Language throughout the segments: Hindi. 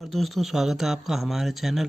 और दोस्तों, स्वागत है आपका हमारे चैनल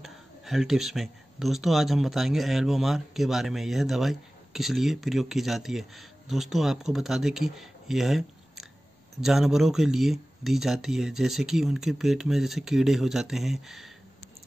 हेल्थ टिप्स में। दोस्तों, आज हम बताएँगे एल्बोमार के बारे में। यह दवाई किस लिए प्रयोग की जाती है? दोस्तों, आपको बता दें कि यह जानवरों के लिए दी जाती है, जैसे कि उनके पेट में जैसे कीड़े हो जाते हैं,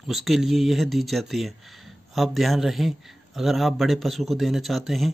उसके लिए यह दी जाती है। आप ध्यान रहें अगर आप बड़े पशु को देना चाहते हैं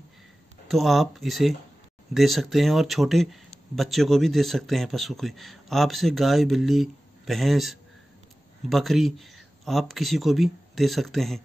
तो आप इसे दे सकते हैं और छोटे बच्चे को भी दे सकते हैं पशु को। आप इसे गाय, बिल्ली, भैंस बकरी आप किसी को भी दे सकते हैं।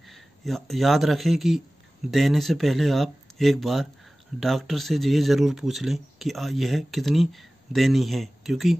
या, याद रखें कि देने से पहले आप एक बार डॉक्टर से ये ज़रूर पूछ लें कि यह कितनी देनी है क्योंकि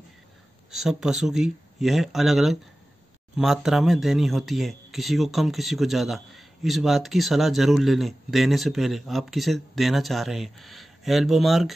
सब पशु की यह अलग अलग मात्रा में देनी होती है किसी को कम किसी को ज़्यादा। इस बात की सलाह ज़रूर ले लें। देने से पहले आप किसे देना चाह रहे हैं। एल्बोमार्ग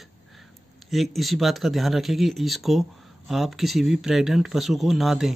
एक इसी बात का ध्यान रखें कि इसको आप किसी भी प्रेग्नेंट पशु को ना दें।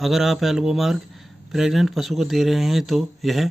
अगर आप एल्बो एल्बोमार्ग प्रेग्नेंट पशु को दे रहे हैं तो यह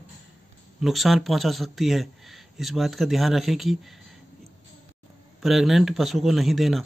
नुकसान पहुँचा सकती है। इस बात का ध्यान रखें कि प्रेग्नेंट पशु को नहीं देना।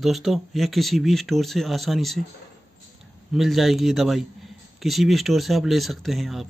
दोस्तों, यह किसी भी स्टोर से आसानी से मिल जाएगी दवाई। किसी भी स्टोर से आप ले सकते हैं आप।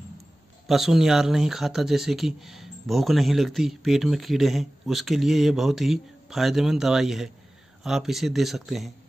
पशु नियार नहीं खाता, जैसे कि भूख नहीं लगती, पेट में कीड़े हैं, उसके लिए ये बहुत ही फ़ायदेमंद दवाई है। आप इसे दे सकते हैं।